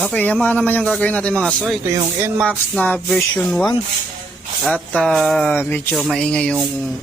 Okay, Yamaha naman yung gagawin natin mga so. Ito yung NMAX na version 1. At ah, medyo maingay yung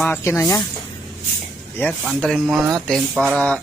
makina niya. Yan, paandarin muna natin para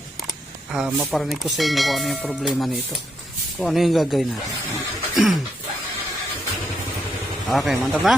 ah, maparinig ko sa inyo kung ano yung problema nito. Kung ano yung gagawin natin. okay, mantap na?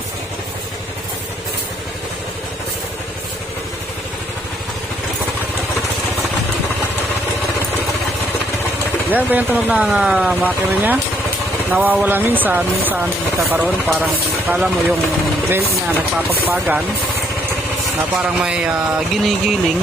Yan po yung tunog ng ah, makina niya. Nawawala minsan, minsan nagkakaroon parang kala mo yung belt niya nagpapagpagan na parang may ah, ginigiling.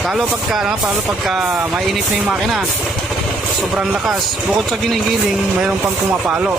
Lalo pagka, ano, lalo pagka mainit na yung makina. Sobrang lakas. Bukod sa ginigiling, mayroon pang pumapalo.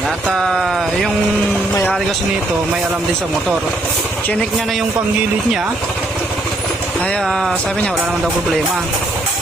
Yan. At ah, yung may-ari kasi nito, may alam din sa motor. Chinik niya na yung panggilid niya. Ay, ah, sabi niya, wala naman daw problema.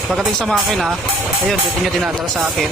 Pagdating sa makina, ayun, dito niya dinadala sa akin.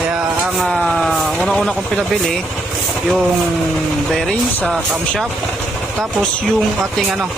Kaya ang ah, una-una kong pinabili, yung bearing sa camshaft, tapos yung ating ano,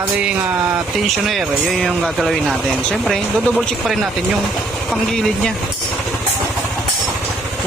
ating ah, tensioner, yun yung gagalawin natin. Siyempre, do-double check pa rin natin yung panggilid niya.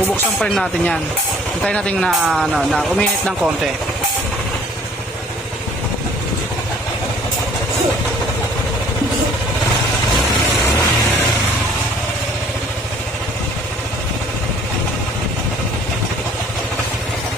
Bubuksan pa rin natin yan. Hintayin natin na, ano, na uminit ng konti.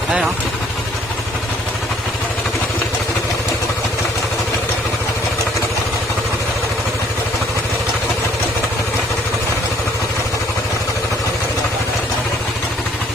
Ayun. oh.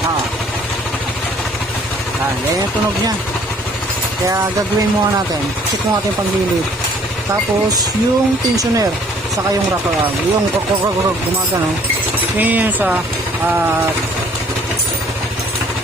Ah. Ah, yan yung tunog niya. Kaya gagawin muna natin. Check mo natin panggilid. Tapos, yung tensioner, saka yung arm, yung gumagano, yun yung sa ah,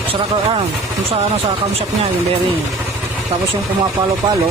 sa rocker arm, yung sa ano sa camshaft niya, yung bearing. Tapos yung pumapalo-palo,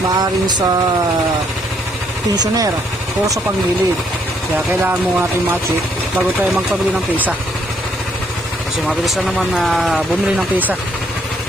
maaaring sa tensioner o sa panggilid. Kaya kailangan mo natin ma-check bago tayo magpabili ng pisa. Kasi mabilis lang naman na bumili ng pisa.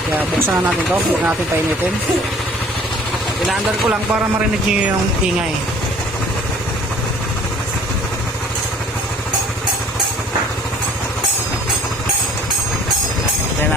Kaya buksan na natin to, huwag natin painitin. Inaandar ko lang para marinig nyo yung ingay.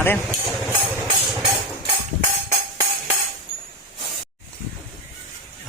Natin.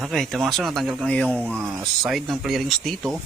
Okay, tumaso natanggal ko na yung ah, side ng clearings dito.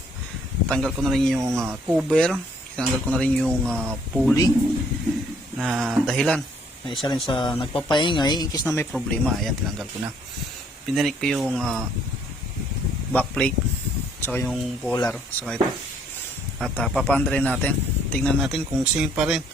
Tanggal ko na rin yung ah, cover. Tanggal ko na rin yung ah, pulley na dahilan. Na isa rin sa nagpapaingay in case na may problema. Ayan, tinanggal ko na. Pinanik ko yung ah, backplate saka yung polar saka ito. At uh, papaandar rin natin. Tingnan natin kung same pa rin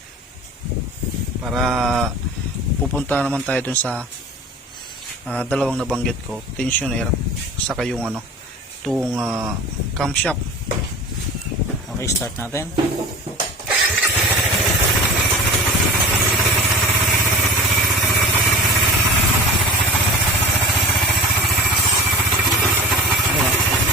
para pupunta naman tayo dun sa ah, dalawang nabanggit ko. Tensioner saka yung ano itong uh, camshaft okay start natin.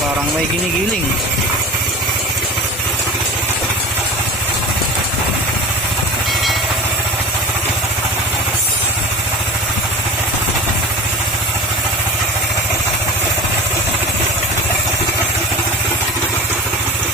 Parang may ginigiling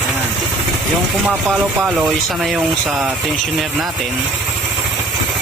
Ayan. Yung pumapalo-palo, isa na yung sa tensioner natin.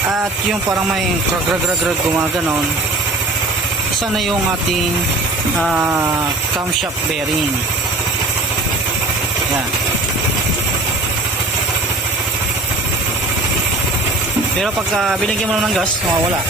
At yung parang may krag-krag-krag gumaganon, isa na yung ating ah, camshaft bearing. Yan. Pero pagka binigyan mo ng gas, mawawala.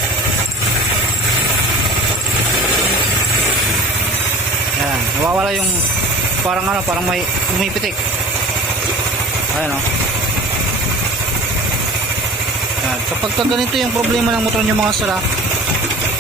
Yan, mawawala yung parang ano, parang may umipitik. Ayan o. Yan. Kapag ka ganito yung problema ng motor nyo mga sala,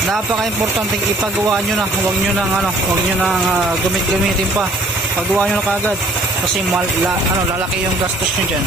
napaka-importante ipagawa nyo na. Huwag nyo nang ano, huwag nyo nang ah, gamit-gamitin pa. Pagawa nyo na kagad. Kasi mal, la, ano, lalaki yung gastos nyo dyan.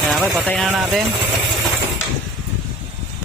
Kaya okay, patayin na natin.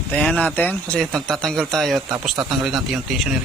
Patayin na natin kasi nagtatanggal tayo tapos tatanggalin natin yung tensioner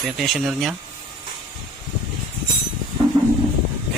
po yung tensioner niya.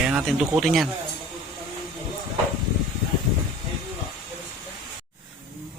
Kaya natin dukutin yan.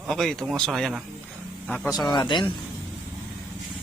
Okay, ito mga sala yan ha. Nakrasa na natin.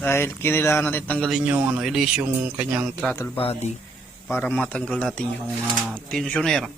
dahil kailangan natin tanggalin yung ano, ilis yung kanyang throttle body para matanggal natin yung ah, tensioner.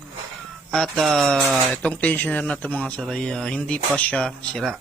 At ah, itong tensioner na to mga sir ay ah, hindi pa siya sira.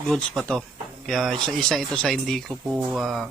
Goods pa to. Kaya isa, isa ito sa hindi ko po ah,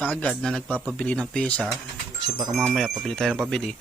kaagad na nagpapabili ng pyesa kasi baka mamaya pabili tayo ng pabili.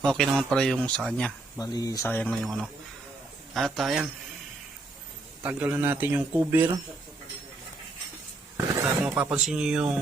Okay naman pala yung sa kanya. Bali sayang na yung ano. At ayan. Tanggal na natin yung cover. At kung mapapansin nyo yung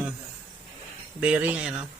bearing, ayan o.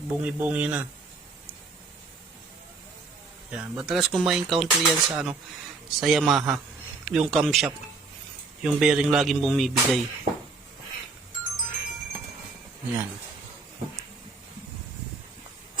Bungi-bungi na. Yan. Madalas kong ma-encounter yan sa ano, sa Yamaha. Yung camshaft. Yung bearing laging bumibigay. Yan.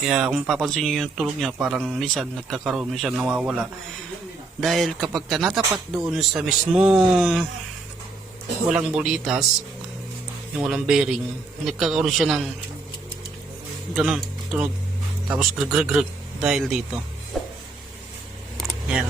Kaya kung papansin nyo yung tulog niya, parang minsan nagkakaroon, minsan nawawala. Dahil kapag ka natapat doon sa mismong walang bulitas, yung walang bearing, nagkakaroon siya ng ganun, tunog. Tapos greg greg greg dahil dito. Yan.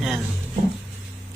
Yan.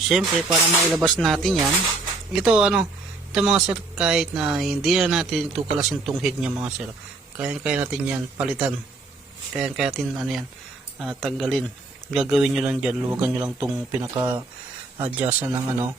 Siyempre, para mailabas natin yan, ito ano, ito mga sir, kahit na hindi na natin ito kalasin tong head niya mga sir, kaya-kaya natin yan palitan. Kaya-kaya natin ano yan, ah, tanggalin. Gagawin nyo lang dyan, luwagan nyo lang tong pinaka-adjust ng ano,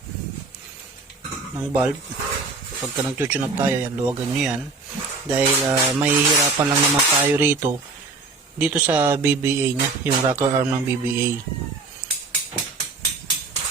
ng bulb. Pagka nag-tune up tayo, yan, luwagan nyo yan. Dahil ah, mahihirapan lang naman tayo rito, dito sa BBA niya, yung rocker arm ng BBA.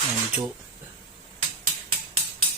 Medyo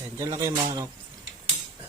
yan, dyan lang kayo mga ano.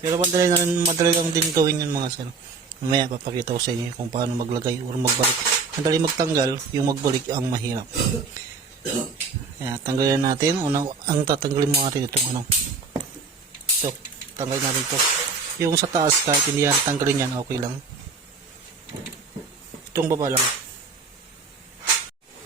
Pero madali, na rin, madali lang din gawin yun mga sir. Mamaya papakita ko sa inyo kung paano maglagay or magbalik. Madali magtanggal, yung magbalik ang mahirap. Kaya tanggalin natin. Una, ang tatanggalin mo natin itong ano. Ito, tanggalin natin ito. Yung sa taas kahit hindi yan tanggalin yan, okay lang. Itong baba lang.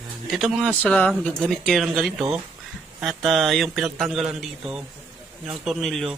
Yan. Dito mga sila, gamit kayo ng ganito. At ah, yung pinagtanggalan dito, yung tornilyo,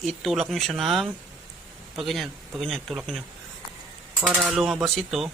itulak nyo siya ng pag ganyan, pag ganyan, tulak nyo. Para lumabas ito,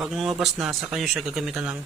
pag lumabas na, sa kanyo siya gagamitan ng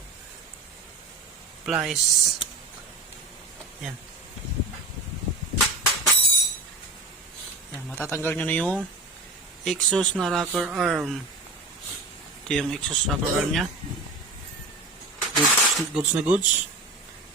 plies. Yan. Yan, matatanggal nyo na yung exhaust na rocker arm. Ito yung exhaust rocker arm nya. Goods, goods na goods.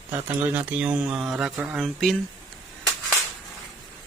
Tatanggalin natin yung ah, rocker arm pin.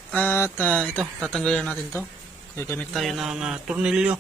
At ah, ito, tatanggalin natin to. Gagamit tayo ng ah, tornilyo.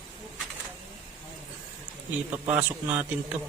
Ipapasok natin to.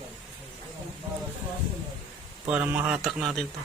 Para mahatak natin to.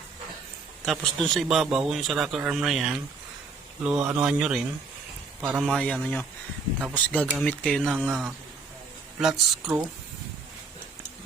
Tapos dun sa ibabaw, yung sa rocker arm na yan, lo anuhan nyo rin para maayano nyo. Tapos gagamit kayo ng ah, flat screw.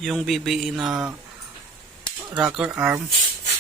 Yung BBE na rocker arm,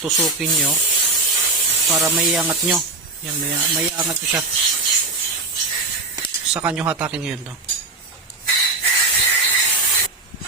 tusukin nyo para maiangat nyo. Yan, may, may angat siya. Sa kanyo hatakin nyo yun to.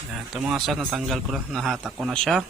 Yan, ito mga sa natanggal ko na, nahatak ko na siya.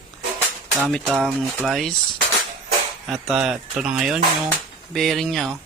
Gamit ang plies. At ah, ito na ngayon yung bearing niya. Oh.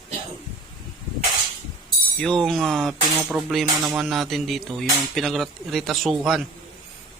Yung uh, pinoproblema naman natin dito, yung pinagritasuhan.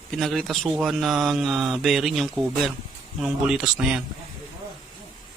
Pinagritasuhan ng ah, bearing yung cover. Yung bulitas na yan.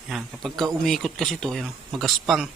Yan, kapag ka umikot kasi to, yan, magaspang.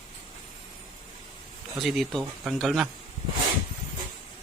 Kasi dito, tanggal na.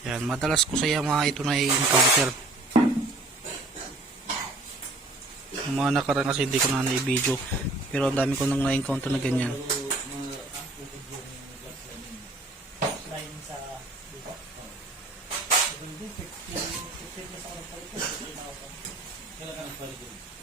Yan, madalas ko sa Yamaha ito na i-encounter. Yung mga nakaraan kasi hindi ko na na-video. Pero ang dami ko nang na-encounter na ganyan.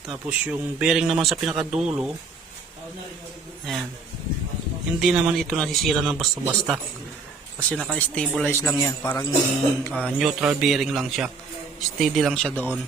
Tapos yung bearing naman sa pinakadulo, ayan, hindi naman ito nasisira ng basta-basta. Kasi naka-stabilize lang yan. Parang ah, neutral bearing lang siya. Steady lang siya doon.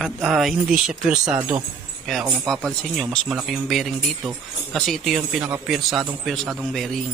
At ah, hindi siya pirsado. Kaya kung mapapansin nyo, mas malaki yung bearing dito. Kasi ito yung pinaka-pirsadong pirsadong bearing.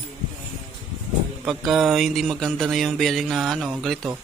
Pagka hindi maganda na yung bearing na ano, ganito,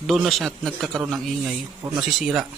doon na siya nagkakaroon ng ingay o nasisira.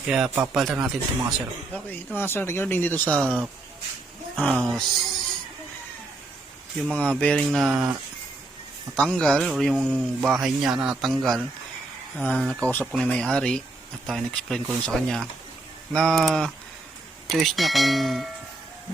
Kaya papalitan natin ito mga sir. Okay, ito mga sir, regarding dito sa ah, s- yung mga bearing na natanggal o yung bahay niya na natanggal uh, nakausap ko na may-ari at uh, explain ko rin sa kanya na choice niya kung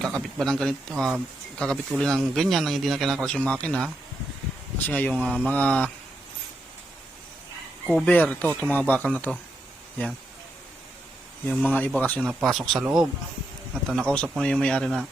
kakabit ba ng ganito, ah, kakabit uli ng ganyan nang hindi na kinakalas yung makina. Kasi nga yung ah, mga cover to, itong mga bakal na to. Yan. Yung mga iba kasi napasok sa loob. At ah, nakausap ko na yung may-ari na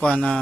kuha na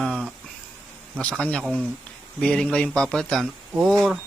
nasa kanya kung bearing lang yung papalitan or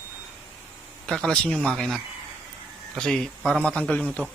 kakalasin yung makina. Kasi para matanggal yung ito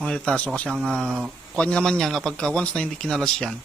mga retaso kasi ang uh, kuha naman yan kapag ka once na hindi kinalas yan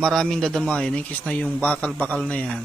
maraming dadamayan in case na yung bakal-bakal na yan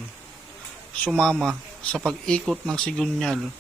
sumama sa pag-ikot ng sigunyal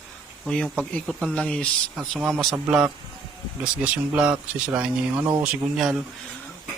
o yung pag-ikot ng langis at sumama sa block gas-gas yung block sisirain niya yung ano, sigunyal.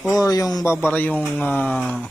Or yung babara yung ah,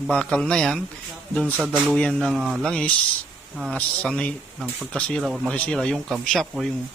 bakal na yan dun sa daluyan ng ah, langis uh, sanay ng pagkasira or masisira yung camshaft o yung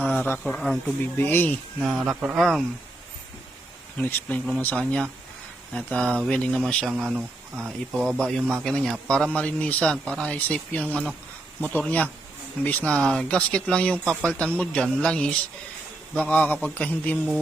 ah, rocker arm to BBA na rocker arm. In-explain ko naman sa kanya. At ah, willing naman siyang ano ah, ipababa yung makina niya para malinisan para safe yung ano motor niya. Imbis na gasket lang yung papalitan mo dyan langis baka kapag ka hindi mo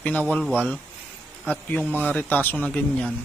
pinawalwal at yung mga retaso na ganyan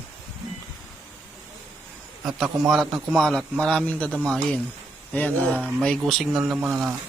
at uh, kumalat ng kumalat maraming dadamayin ayan ah, may go signal naman na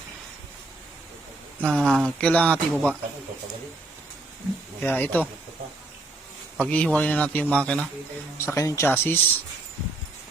na kailangan natin ibaba. Kaya ito paghihiwalay na natin yung makina sa kanyang chassis.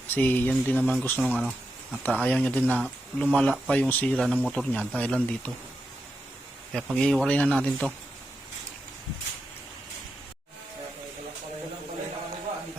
Kasi yun din naman gusto ng ano at uh, ayaw niya din na lumala pa yung sira ng motor niya dahil lang dito kaya paghihiwalay na natin to.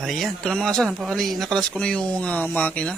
Ayan ito na mga sir. Napakali nakalas ko na yung ah, makina.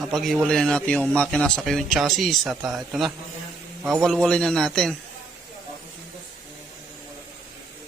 Napaghiwalay na natin yung makina sa kayong chassis at ah, ito na. Pawalwalay na natin.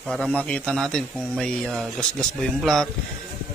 Para makita natin kung may ah, gas-gas ba yung block.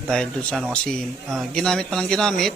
Dahil dun sa ano kasi ah, ginamit pa ng ginamit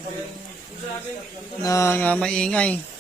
na nga maingay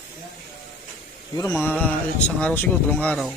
siguro mga isang araw siguro dalawang araw.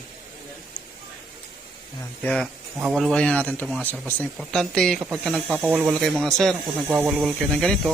Ayan, kaya makawalwalay na natin ito mga sir. Basta importante kapag ka nagpapawalwal kayo mga sir o nagwawalwal kayo ng ganito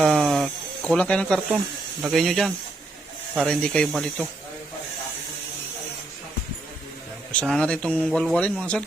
ah, kulang kayo ng karton. Lagay nyo dyan para hindi kayo malito. Basta na natin itong walwalin mga sir.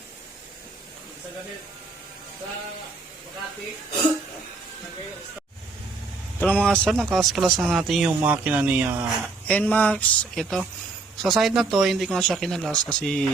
Ito lang mga sir, nakaskalas na natin yung makina ni ah, NMAX. Ito. Sa side na to, hindi ko na siya kinalas kasi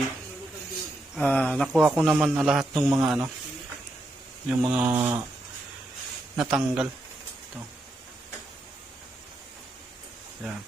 ah, nakuha ko naman na lahat ng mga ano, yung mga natanggal. Ito. Yan.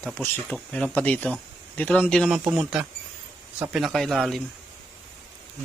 Tapos ito, meron pa dito. Dito lang din naman pumunta sa pinakailalim.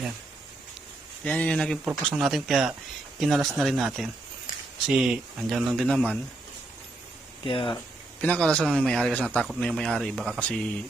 Yan. Yan yung naging purpose ng natin kaya kinalas na rin natin. Kasi andyan lang din naman. Kaya pinakalas lang yung may-ari kasi natakot na yung may-ari. Baka kasi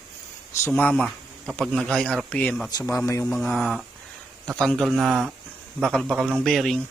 sumama kapag nag high RPM at sumama yung mga natanggal na bakal-bakal ng bearing.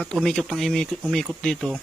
At umikot ng umikot, dito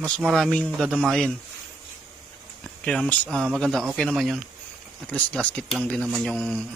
mas maraming dadamayin kaya mas ah, maganda okay naman yun. At least gasket lang din naman yung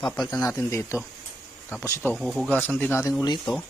papalitan natin dito. Tapos ito huhugasan din natin ulit ito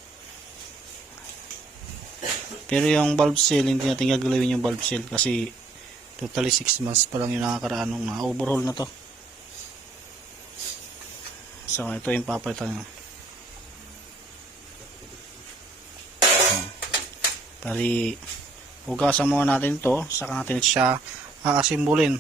pero yung valve seal hindi natin gagalawin yung valve seal kasi totally 6 months pa lang yung nakakaraan ng na overhaul na to so ito yung papalitan nyo Tali, hugasan muna natin ito, saka natin siya aasimbulin.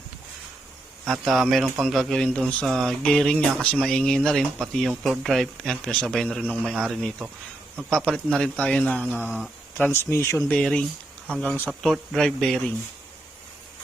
At ah, meron pang gagawin doon sa gearing niya kasi maingay na rin, pati yung torque drive, yan, pinasabay na rin ng may-ari nito. Magpapalit na rin tayo ng ah, transmission bearing hanggang sa torque drive bearing.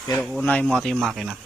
Pero unahin mo natin yung makina.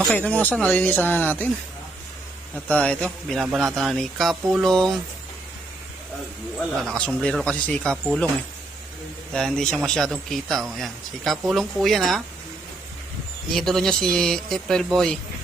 Okay, ito mga sa nalinisan na natin. At ah, ito, binabanata na ni Kapulong. Wala, nakasombrero kasi si Kapulong eh. Kaya hindi siya masyadong kita. Oh. Yan. Si Kapulong po yan ha. Idolo niya si April Boy.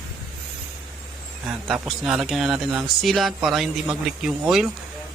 Yan. Tapos nilalagyan na natin ng sealant para hindi mag-leak yung oil.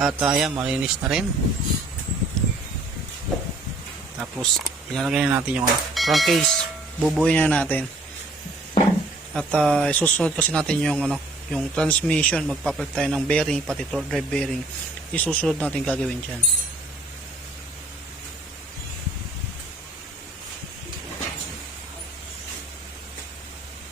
At uh, yan, malinis na rin. Tapos ilalagay na natin yung crankcase. Bubuin na natin. At uh, isusunod kasi natin yung ano, yung transmission, magpapalit tayo ng bearing, pati drive bearing. Isusunod natin gagawin dyan.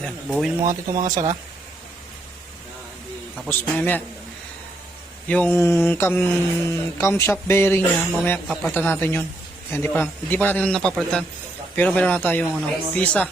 Ayan, buuin mo natin itong mga sara. Tapos mamaya, yung cam, camshaft bearing niya, mamaya papalitan natin yun. Ayan, hindi pa, hindi pa natin napapalitan. Pero meron na tayong ano, visa.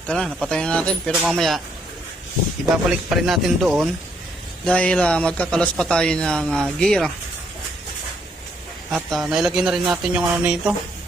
Ito na, napatayin na natin. Pero mamaya, ibabalik pa rin natin doon dahil ah, magkakalas pa tayo ng ah, gear. At ah, nailagay na rin natin yung ano nito.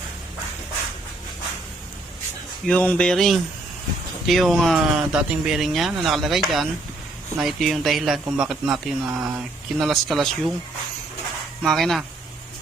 Yung bearing. Ito yung ah, dating bearing niya na nakalagay dyan na ito yung dahilan kung bakit natin ah, kinalas-kalas yung makina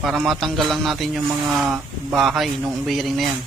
para matanggal lang natin yung mga bahay nung bearing na yan.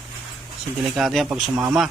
Kasi delikado yan pag sumama.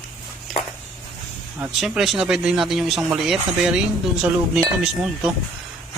At syempre sinabay din natin yung isang maliit na bearing doon sa loob nito mismo ito.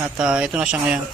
At ah, ito na siya ngayon.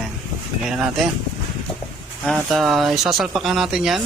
Yan, lagay na natin. At ah, isasalpakan natin yan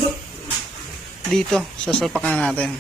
dito, sasalpakan natin.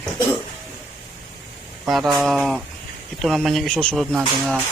Para ito naman yung isusunod natin na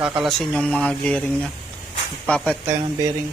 kakalasin yung mga gearing niya. Ipapat tayo ng bearing.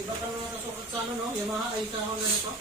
Iba ka naman nasukat sa ano, no? Yamaha ay kahon na nito?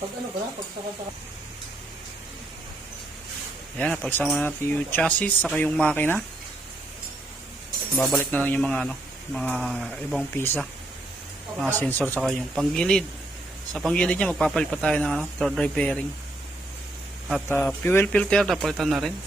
Pag ano ba? Pag saka Ayan, napagsama natin yung chassis saka yung makina. Babalik na lang yung mga ano, mga ibang pisa. Mga sensor saka yung panggilid. Sa panggilid niya magpapalit pa tayo ng ano, third drive bearing. At ah, fuel filter napalitan na rin.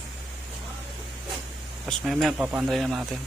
Tapos maya maya papanday na natin.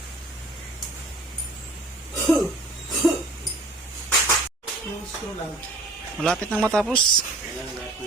Malapit nang matapos.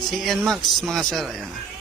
Si NMAX mga sir. Ayan.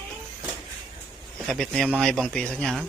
Kabit na yung mga ibang pisa niya. ha.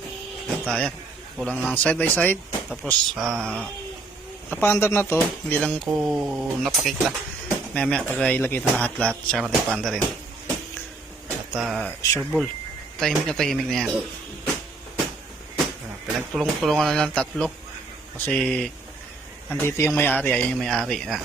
At tayo. Kulang lang side by side. Tapos ah napaandar na to. Hindi lang ko napakita. Maya maya pag ilagay na lahat lahat. Tsaka natin paandar rin. At uh, sure bull. Tahimik na tahimik na yan. Ah, pinagtulong-tulungan na lang tatlo. Kasi andito yung may-ari. Ayan yung may-ari. Ah,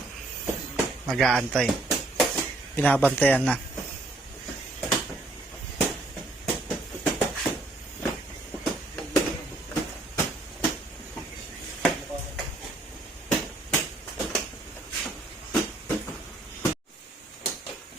mag-aantay. Binabantayan na.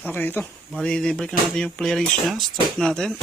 Okay, ito. Bali, i-break na natin yung clearance niya. Start natin.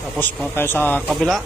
Tapos pa tayo sa kabila.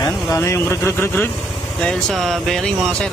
Yan, wala na yung greg greg greg greg dahil sa bearing mga sir.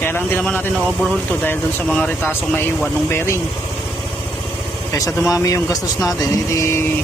Kaya lang din naman natin na-overhaul to dahil dun sa mga retasong naiwan ng bearing. Kaysa dumami yung gastos natin, hindi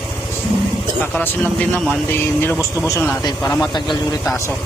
kakarasin lang din naman, di nilubos-lubos lang natin para matagal yung retaso.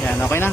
Yan, okay na.